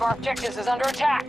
of our objectives is under attack.